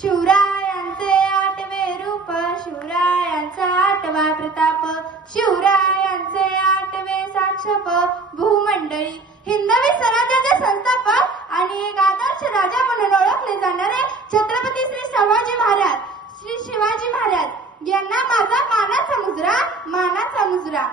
शिवरायांचे आठवे रूप शिवरायांचा आठवा प्रताप. शिवरायांचे आठवे साक्षप भूमंडळी. हिंदवी स्वराज्याचे संस्थापक आणि एक आदर्श राजा म्हणून ओळखले जाणारे छत्रपती श्री संभाजी महाराज. श्री शिवाजी महाराज यांना माझा मानाचा मुजरा मानाचा मुजरा.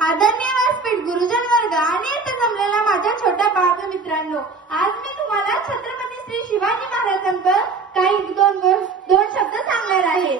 आदरणीय व्यासपीठ गुरुजन वर्ग आणि इथे जमलेला माझ्या छोट्या बाळ मित्रांनो आज मी तुम्हाला छत्रपती श्री शिवाजी महाराजांबद्दल काही दोन दोन शब्द सांगणार आहे.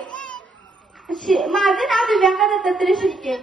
माझे नाव दिव्यांका दत्तात्रय शिर्के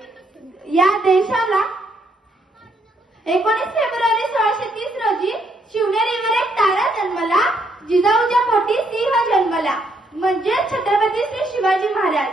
या देशाला एकोणीस फेब्रुवारी सोळाशे तीस रोजी शिवनेरीवर एक तारा जन्मला. जिजाऊच्या पोटी सिंह जन्मला. म्हणजे छत्रपती श्री शिवाजी महाराज.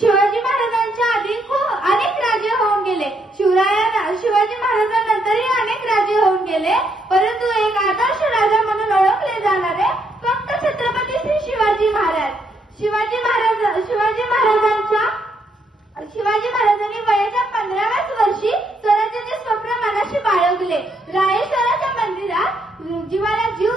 शिवाजी महाराजांच्या आधी खूप अनेक राजे होऊन गेले. शिवराया शिवाजी महाराजांनंतरही अनेक राजे होऊन गेले. परंतु एक आदर्श राजा म्हणून ओळखले जाणारे फक्त छत्रपती श्री शिवाजी महाराज शिवाजी महाराज शिवाजी महाराजांच्या शिवाजी महाराजांनी वयाच्या पंधराव्याच वर्षी स्वराज्याचे स्वप्न मनाशी बाळगले रायेश्वराच्या मंदिरात जीवाला जीव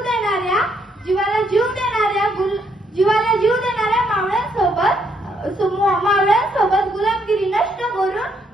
देणाऱ्या जीवाला जीव देणाऱ्या गुल जीवाला जीव देणाऱ्या मावळ्यांसोबत मावळ्यांसोबत गुलामगिरी नष्ट करून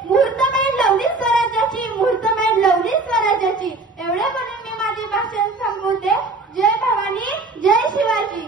झेंडाची मुहूर्तमेढ लवली स्वराज्याची मुहूर्तमेढ लवली स्वराज्याची. एवढे म्हणून मी माझे भाषण संपवते जय भवानी जय शिवाजी.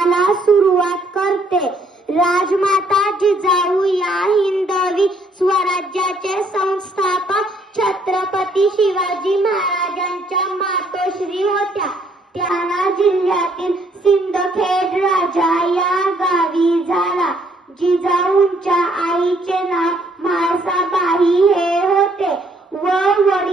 मला सुरुवात करते. राजमाता जिजाऊ या हिंदवी स्वराज्याचे संस्थापक छत्रपती शिवाजी महाराजांच्या मातोश्री होत्या. त्यांना जिल्ह्यातील सिंदखेड राजा या गावी झाला. जिजाऊंच्या आईचे नाव म्हाळसाबाई हे होते व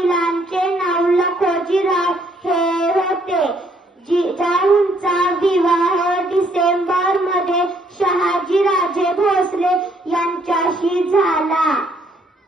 वडिलांचे नाव लखोजीराव हे होते. जिजाऊंचा विवाह डिसेंबरमध्ये शहाजीराजे भोसले यांच्याशी झाला.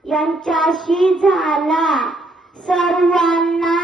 यांच्याशी झाला. सर्वांना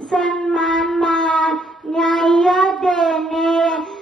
सन्मान न्याय देणे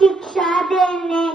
शिक्षा देणे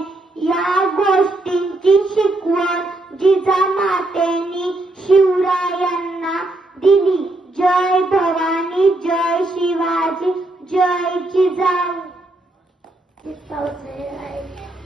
या गोष्टींची शिकवण जिजामातेनी शिवरायांना दिली. जय भवानी जय शिवाजी जय जिजाऊ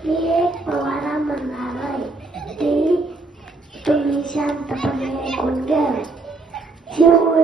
मी एक पवारा म्हणणार आहे. ती तुम्ही शांतपणे ऐकून घ्यावे शिव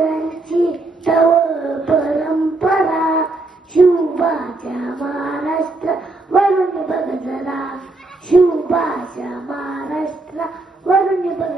शिवबाच्या महाराष्ट्र वरून बघ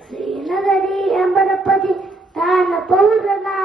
श्रीनगरी अमरपदी तान पौरला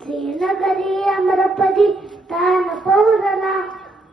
श्रीनगरी अमरपदी तान पौरला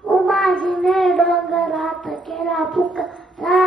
उमाजीने डोंगरात केला पुकारा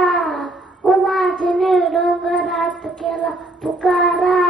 उमाजीने डोंगरात केला पुकारा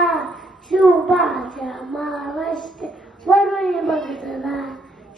शिवबाच्या महाराष्ट्र वरून बघितला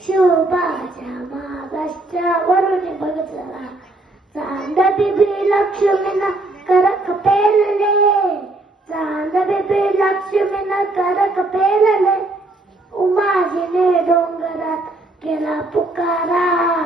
शिवबाच्या महाराष्ट्र वरून बघितला चांद बिबी लक्ष्मीनं करक पेलले चांद बिबी लक्ष्मीनं करक पेलले उमाजीने डोंगरात केला पुकारा.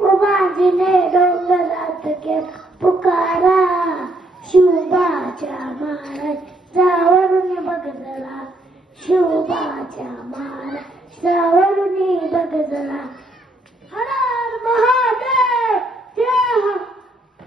उमाजीने डोंगरात केला पुकारा. शिवबाच्या महाराज महाराजावरून बघजला. शिवबाच्या महाराज महाराजावरून बघजला. हर हर महादेव जय ह-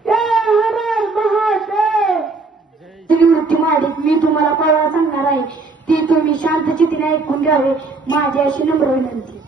जय हर हर महादेव निवृत्ती माझी मी तुम्हाला पळवा सांगणार आहे. ती तुम्ही शांत चितीने ऐकून घ्यावे माझी अशी नम्र विनंती.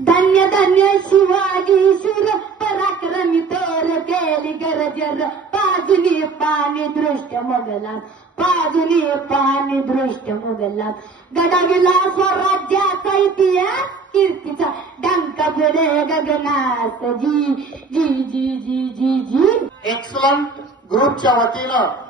धन्य धन्य शिवाजी शूर पराक्रमी तोर केली गरजर पाजुनी पाणी दृष्ट मोगला पाजुनी पाणी दृष्ट मोगला गडाविला स्वराज्याचा इतिहास कीर्तीचा डंका पुढे गगनास. जी जी जी जी जी जी. एक्सलंट ग्रुपच्या वतीनं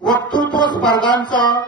वक्तृत्व स्पर्धांचं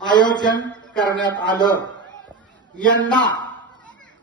आयोजन करण्यात आलं. यंदा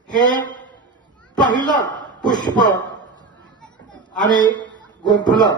हे पहिलं पुष्प आम्ही गुंफलं.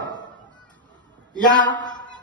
या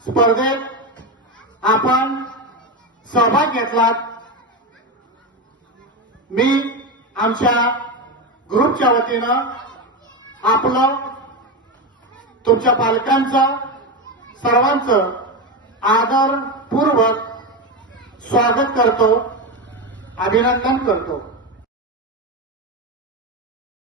स्पर्धेत आपण सहभाग घेतलात. मी आमच्या ग्रुपच्या वतीनं आपलं तुमच्या पालकांचं सर्वांचं आदरपूर्वक स्वागत करतो अभिनंदन करतो.